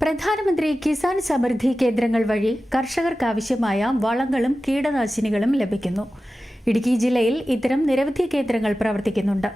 പ്രധാനമന്ത്രി കിസാൻ സമൃദ്ധി കേന്ദ്രങ്ങൾ വഴി കർഷകർക്ക് ആവശ്യമായ വളങ്ങളും കീടനാശിനികളും ലഭിക്കുന്നു. ഇടുക്കി ജില്ലയിൽ ഇത്തരം നിരവധി കേന്ദ്രങ്ങൾ പ്രവർത്തിക്കുന്നുണ്ട്.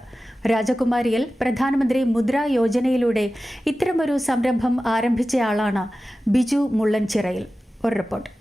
രാജകുമാരിയിൽ പ്രധാനമന്ത്രി മുദ്ര യോജനയിലൂടെ ഇത്തരമൊരു സംരംഭം ആരംഭിച്ചയാളാണ് ബിജു മുള്ളൻചിറയിൽ. ഒരു റിപ്പോർട്ട്.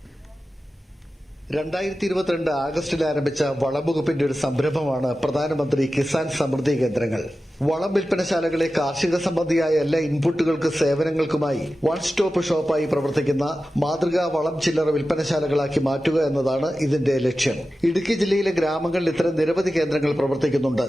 രണ്ടായിരത്തി ഇരുപത്തിരണ്ട് ആഗസ്റ്റിൽ ആരംഭിച്ച വളം വകുപ്പിന്റെ ഒരു സംരംഭമാണ് പ്രധാനമന്ത്രി കിസാൻ സമൃദ്ധി കേന്ദ്രങ്ങൾ. വളം വിൽപ്പനശാലകളെ കാർഷിക സംബന്ധിയായ എല്ലാ ഇൻപുട്ടുകൾക്ക് സേവനങ്ങൾക്കുമായി വൺ സ്റ്റോപ്പ് ഷോപ്പായി പ്രവർത്തിക്കുന്ന മാതൃകാ വളം ചില്ലറ വിൽപ്പനശാലകളാക്കി മാറ്റുക എന്നതാണ് ഇതിന്റെ ലക്ഷ്യം. ഇടുക്കി ജില്ലയിലെ ഗ്രാമങ്ങളിൽ ഇത്തരം നിരവധി കേന്ദ്രങ്ങൾ പ്രവർത്തിക്കുന്നുണ്ട്.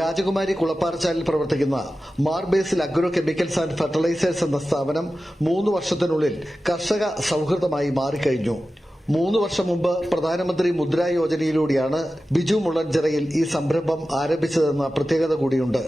രാജകുമാരി കുളപ്പാറച്ചാലിൽ പ്രവർത്തിക്കുന്ന Mar Basil agro chemicals and fertilisers എന്ന സ്ഥാപനം മൂന്ന് വർഷത്തിനുള്ളിൽ കർഷക സൌഹൃദമായി മാറിക്കഴിഞ്ഞു. മൂന്ന് വർഷം മുമ്പ് പ്രധാനമന്ത്രി മുദ്രാ യോജനയിലൂടെയാണ് ബിജു മുളഞ്ചിറയിൽ ഈ സംരംഭം ആരംഭിച്ചതെന്ന പ്രത്യേകത കൂടിയുണ്ട്.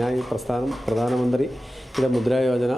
ഞാൻ ഈ പ്രസ്ഥാനം പ്രധാനമന്ത്രി ഇത് മുദ്രാ യോജന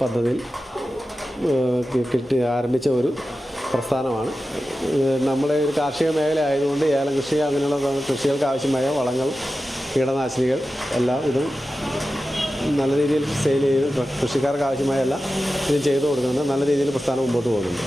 പദ്ധതിയിൽ കിട്ടി ആരംഭിച്ച ഒരു പ്രസ്ഥാനമാണ്. നമ്മുടെ ഒരു കാർഷിക മേഖല ആയതുകൊണ്ട് ഏലം കൃഷി അങ്ങനെയുള്ള കൃഷികൾക്ക് ആവശ്യമായ വളങ്ങൾ കീടനാശിനികൾ എല്ലാം ഇതും നല്ല രീതിയിൽ സെയിൽ ചെയ്ത് കൃഷിക്കാർക്ക് ആവശ്യമായ എല്ലാം ഇതും ചെയ്തു കൊടുക്കുന്നുണ്ട്. നല്ല രീതിയിൽ പ്രസ്ഥാനം മുമ്പോട്ട് പോകുന്നുണ്ട്.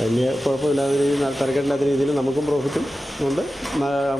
വലിയ കുഴപ്പമില്ലാത്ത രീതിയിൽ തിരക്കേണ്ടാത്ത രീതിയിൽ നമുക്കും പ്രോഫിറ്റും ഉണ്ട്.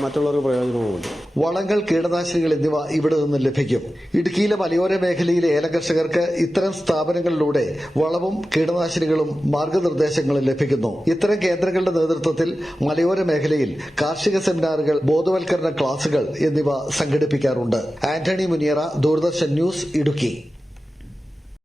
മറ്റുള്ളവർക്ക് പ്രയോജനവും ഉണ്ട്. വളങ്ങൾ കീടനാശിനികൾ എന്നിവ ഇവിടെ നിന്ന് ലഭിക്കും. ഇടുക്കിയിലെ മലയോര മേഖലയിലെ ഏല കർഷകർക്ക് ഇത്തരം സ്ഥാപനങ്ങളിലൂടെ വളവും കീടനാശിനികളും മാർഗനിർദ്ദേശങ്ങളും ലഭിക്കുന്നു. ഇത്തരം കേന്ദ്രങ്ങളുടെ നേതൃത്വത്തിൽ മലയോര മേഖലയിൽ കാർഷിക സെമിനാറുകൾ ബോധവൽക്കരണ ക്ലാസുകൾ എന്നിവ സംഘടിപ്പിക്കാറുണ്ട്. ആന്റണി മുനിയറ ദൂരദർശൻ ന്യൂസ് ഇടുക്കി.